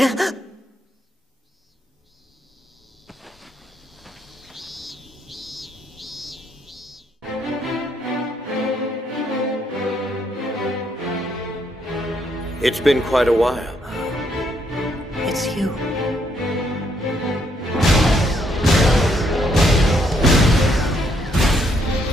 It's been quite a while. It's you.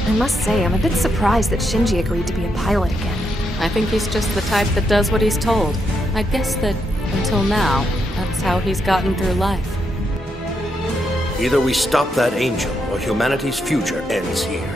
I must say, I'm a bit surprised that Shinji agreed to be a pilot again. I think he's just the type that does what he's told. I guess that, until now, that's how he's gotten through life. Either we stop that angel, or humanity's future ends here.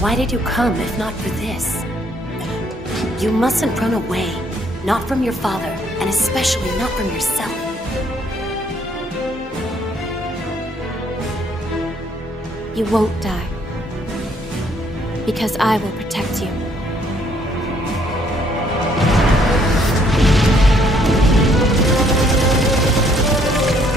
Why did you come if not for this? You mustn't run away. Not from your father, and especially not from yourself. You won't die. Because I will protect you.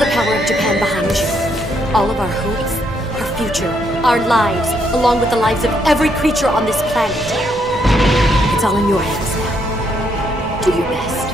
The power of Japan behind you, all of our hopes, our future, our lives, along with the lives of every creature on this planet. It's all in your hands now. Do your best.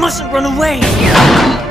Mustn't run away!